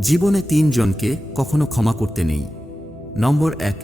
জীবনে তিনজনকে কখনো ক্ষমা করতে নেই। নম্বর এক,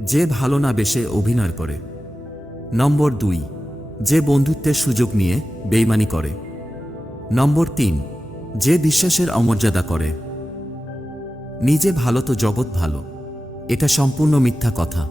যে ভালো না বেশে অভিনয় করে। নম্বর দুই, যে বন্ধুত্বের সুযোগ নিয়ে বেইমানি করে। নম্বর তিন, যে বিশ্বাসের অমর্যাদা করে। নিজে ভালো তো জগৎ ভালো, এটা সম্পূর্ণ মিথ্যা কথা।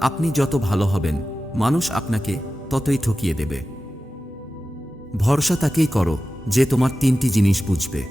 আপনি যত ভালো হবেন, মানুষ আপনাকে ততই ঠকিয়ে দেবে। ভরসা তাকেই করো যে তোমার তিনটি জিনিস বুঝবে।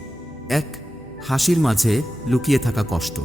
এক হাসির মাঝে লুকিয়ে থাকা কষ্ট।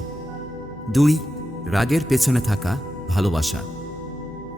দুই, রাগের পেছনে থাকা ভালোবাসা।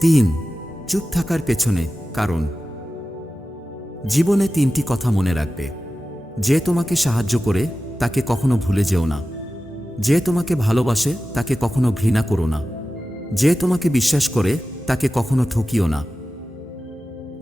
তিন, চুপ থাকার পেছনে কারণ। জীবনে তিনটি কথা মনে রাখবে। যে তোমাকে সাহায্য করে, তাকে কখনো ভুলে যেও না। যে তোমাকে ভালোবাসে, তাকে কখনো ঘৃণা করো না। যে তোমাকে বিশ্বাস করে, তাকে কখনো ঠকিও না।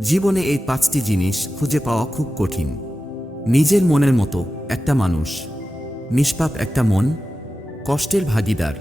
জীবনে এই পাঁচটি জিনিস খুঁজে পাওয়া খুব কঠিন। নিজের মনের মতো একটা মানুষ। নিষ্পাপ একটা মন, কষ্টের ভাগিদার,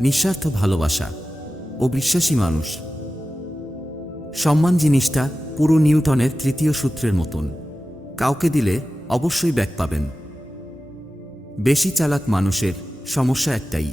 নিঃস্বার্থ ভালোবাসা ও বিশ্বাসী মানুষ। সম্মান জিনিসটা পুরো নিউটনের তৃতীয় সূত্রের মতন। কাউকে দিলে অবশ্যই ব্যাক পাবেন। বেশি চালাক মানুষের সমস্যা একটাই,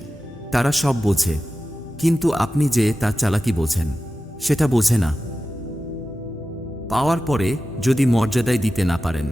তারা সব বোঝে, কিন্তু আপনি যে তার চালাকি বোঝেন, সেটা বোঝে না। পাওয়ার পরে যদি মর্যাদায় দিতে না পারেন,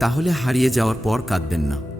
তাহলে হারিয়ে যাওয়ার পর কাঁদবেন না।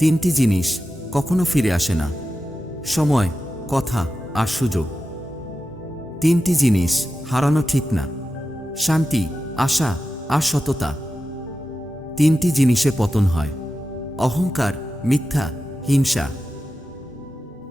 তিনটি জিনিস কখনো ফিরে আসে না। সময়, কথা আর সুযোগ। তিনটি জিনিস হারানো ঠিক না। শান্তি, আশা আর সততা। তিনটি জিনিসে পতন হয়। অহংকার, মিথ্যা, হিংসা।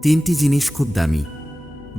তিনটি জিনিস খুব দামি।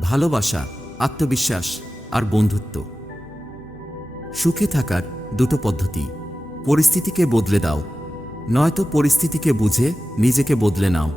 ভালোবাসা, আত্মবিশ্বাস আর বন্ধুত্ব। সুখে থাকার দুটো পদ্ধতি। পরিস্থিতিকে বদলে দাও। নয়তো পরিস্থিতিকে বুঝে নিজেকে বদলে নাও।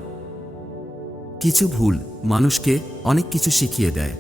কিছু ভুল মানুষকে অনেক কিছু শিখিয়ে দেয়।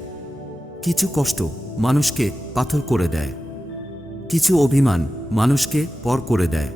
কিছু কষ্ট মানুষকে পাথর করে দেয়। কিছু অভিমান মানুষকে পর করে দেয়।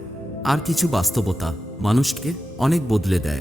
আর কিছু বাস্তবতা মানুষকে অনেক বদলে দেয়।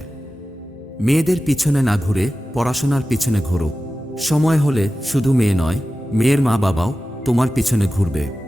মেয়েদের পিছনে না ঘুরে পড়াশোনার পিছনে ঘোরো। সময় হলে শুধু মেয়ে নয়, মেয়ের মা বাবাও তোমার পিছনে ঘুরবে।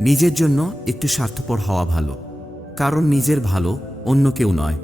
নিজের জন্য একটু স্বার্থপর হওয়া ভালো। কারণ নিজের ভালো অন্য কেউ নয়।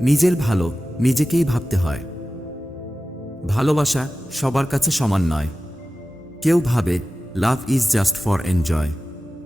নিজের ভালো নিজেকেই ভাবতে হয়। ভালোবাসা সবার কাছে সমান নয়। কেউ ভাবে love is just for enjoy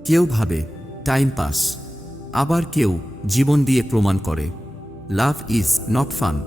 কেউ ভাবে টাইম পাস আবার কেউ জীবন দিয়ে প্রমাণ করে লাভ ইজ নট ফান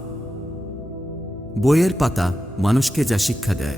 বইয়ের পাতা মানুষকে যা শিক্ষা দেয়,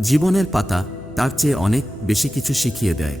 জীবনের পাতা তার চেয়ে অনেক বেশি কিছু শিখিয়ে দেয়।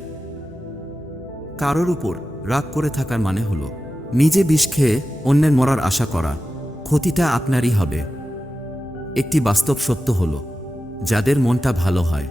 কারোর উপর রাগ করে থাকার মানে হলো, নিজে বিষ খেয়ে অন্যের মরার আশা করা, ক্ষতিটা আপনারই হবে। একটি বাস্তব সত্য হল, যাদের মনটা ভালো হয়,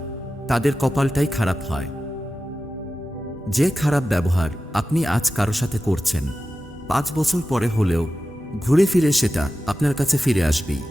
তাদের কপালটাই খারাপ হয়। যে খারাপ ব্যবহার আপনি আজ কারও সাথে করছেন, পাঁচ বছর পরে হলেও ঘুরে ফিরে সেটা আপনার কাছে ফিরে আসবেই।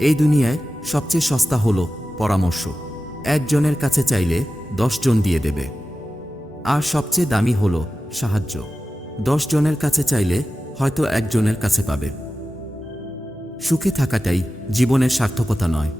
এই দুনিয়ায় সবচেয়ে সস্তা হলো পরামর্শ, একজনের কাছে চাইলে দশজন দিয়ে দেবে। আর সবচেয়ে দামি হল সাহায্য। দশ জনের কাছে চাইলে হয়তো একজনের কাছে পাবে। সুখে থাকাটাই জীবনের সার্থকতা নয়।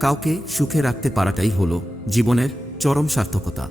কাউকে সুখে রাখতে পারাটাই হল জীবনের চরম সার্থকতা।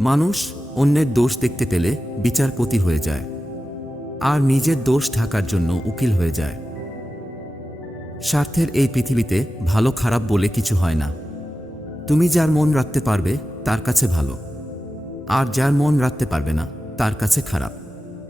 মানুষ অন্যের দোষ দেখতে পেলে বিচারপতি হয়ে যায়। আর নিজের দোষ ঢাকার জন্য উকিল হয়ে যায়। স্বার্থের এই পৃথিবীতে ভালো খারাপ বলে কিছু হয় না। তুমি যার মন রাখতে পারবে, তার কাছে ভালো। আর যার মন রাখতে পারবে না, তার কাছে খারাপ।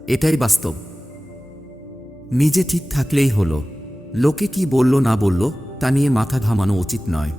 এটাই বাস্তব। নিজে ঠিক থাকলেই হলো। লোকে কি বলল না বলল, তা নিয়ে মাথা ঘামানো উচিত নয়।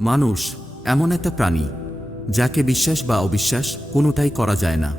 মানুষ এমন একটা প্রাণী, যাকে বিশ্বাস বা অবিশ্বাস কোনোটাই করা যায় না।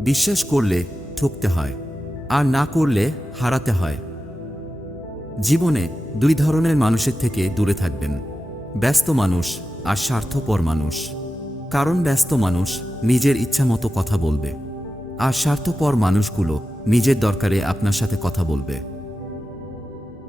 বিশ্বাস করলে ঠকতে হয়, আর না করলে হারাতে হয়। জীবনে দুই ধরনের মানুষের থেকে দূরে থাকবেন, ব্যস্ত মানুষ আর স্বার্থপর মানুষ। কারণ ব্যস্ত মানুষ নিজের ইচ্ছা মতো কথা বলবে। আর স্বার্থপর মানুষগুলো নিজের দরকারে আপনার সাথে কথা বলবে।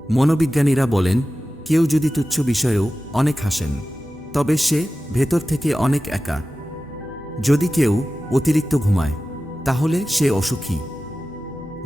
মনোবিজ্ঞানীরা বলেন, কেউ যদি তুচ্ছ বিষয়েও অনেক হাসেন, তবে সে ভেতর থেকে অনেক একা। যদি কেউ অতিরিক্ত ঘুমায়, তাহলে সে অসুখী।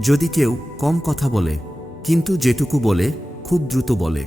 যদি কেউ কম কথা বলে, কিন্তু যেটুকু বলে খুব দ্রুত বলে,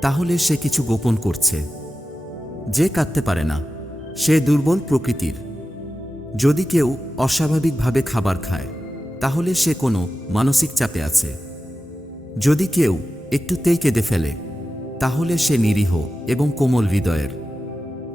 তাহলে সে কিছু গোপন করছে। যে কাঁদতে পারে না সে দুর্বল প্রকৃতির। যদি কেউ অস্বাভাবিকভাবে খাবার খায়, তাহলে সে কোনো মানসিক চাপে আছে। যদি কেউ একটুতেই কেঁদে ফেলে, তাহলে সে নিরীহ এবং কোমল হৃদয়ের।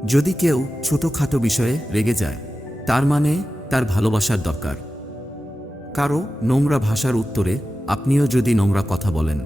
যদি কেউ ছোটখাটো বিষয়ে রেগে যায়, তার মানে তার ভালোবাসার দরকার। কারও নোংরা ভাষার উত্তরে আপনিও যদি নোংরা কথা বলেন,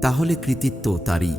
তাহলে কৃতিত্ব তারই।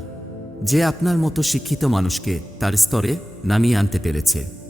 যে আপনার মতো শিক্ষিত মানুষকে তার স্তরে নামিয়ে আনতে পেরেছে।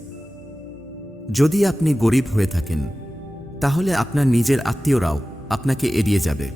যদি আপনি গরিব হয়ে থাকেন, তাহলে আপনার নিজের আত্মীয়রাও আপনাকে এড়িয়ে যাবে।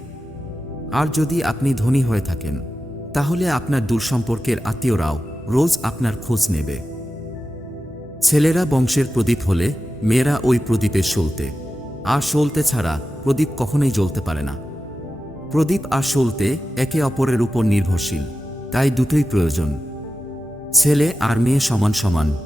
আর যদি আপনি ধনী হয়ে থাকেন, তাহলে আপনার দূরসম্পর্কের আত্মীয়রাও রোজ আপনার খোঁজ নেবে। ছেলেরা বংশের প্রদীপ হলে মেয়েরা ওই প্রদীপের সলতে। আর সলতে ছাড়া প্রদীপ কখনোই জ্বলতে পারে না। প্রদীপ আর সলতে একে অপরের উপর নির্ভরশীল, তাই দুটোই প্রয়োজন। ছেলে আর মেয়ে সমান সমান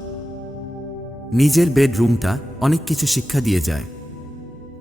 নিজের বেডরুমটা অনেক কিছু শিক্ষা দিয়ে যায়।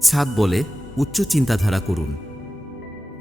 ছাদ বলে উচ্চ চিন্তাধারা করুন।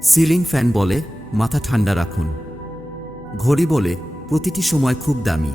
সিলিং ফ্যান বলে মাথা ঠান্ডা রাখুন। ঘড়ি বলে প্রতিটি সময় খুব দামি।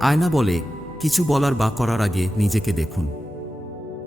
আয়না বলে কিছু বলার বা করার আগে নিজেকে দেখুন।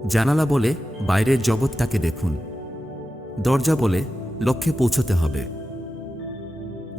জানালা বলে বাইরের জগৎটাকে দেখুন। দরজা বলে লক্ষ্যে পৌঁছতে হবে।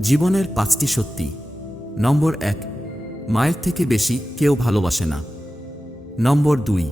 জীবনের পাঁচটি সত্যি। নম্বর এক, মায়ের থেকে বেশি কেউ ভালোবাসে না। নম্বর দুই,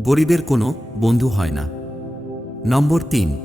গরিবের কোনো বন্ধু হয় না। নম্বর তিন,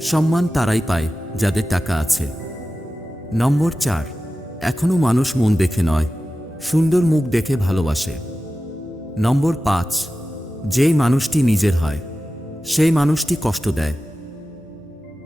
সম্মান তারাই পায় যাদের টাকা আছে। নম্বর চার এখনও মানুষ মন দেখে নয়, সুন্দর মুখ দেখে ভালোবাসে। নম্বর পাঁচ, যেই মানুষটি নিজের হয়, সেই মানুষটি কষ্ট দেয়।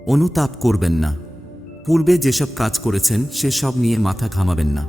অনুতাপ করবেন না। পূর্বে যেসব কাজ করেছেন, সেসব নিয়ে মাথা ঘামাবেন না।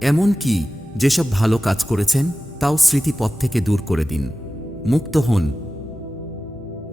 এমন কি, যেসব ভালো কাজ করেছেন তাও স্মৃতিপথ থেকে দূর করে দিন। মুক্ত হন।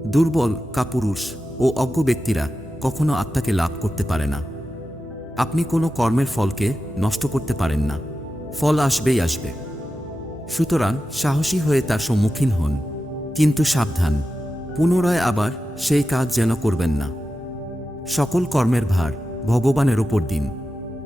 দুর্বল, কাপুরুষ ও অজ্ঞ ব্যক্তিরা কখনো আত্মাকে লাভ করতে পারে না। আপনি কোনো কর্মের ফলকে নষ্ট করতে পারেন না। ফল আসবেই আসবে। সুতরাং সাহসী হয়ে তার সম্মুখীন হন, কিন্তু সাবধান। পুনরায় আবার সেই কাজ যেন করবেন না। সকল কর্মের ভার ভগবানের ওপর দিন।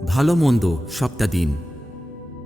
ভালো মন্দ সবটা দিন।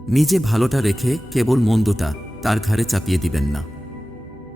নিজে ভালোটা রেখে কেবল মন্দটা তার ঘাড়ে চাপিয়ে দিবেন না।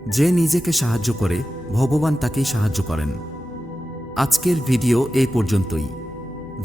যে নিজেকে সাহায্য করে, ভগবান তাকেই সাহায্য করেন। আজকের ভিডিও এই পর্যন্তই।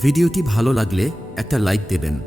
ভিডিওটি ভালো লাগলে একটা লাইক দেবেন।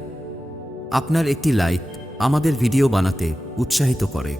আপনার একটি লাইক আমাদের ভিডিও বানাতে উৎসাহিত করে।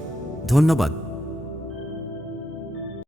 ধন্যবাদ।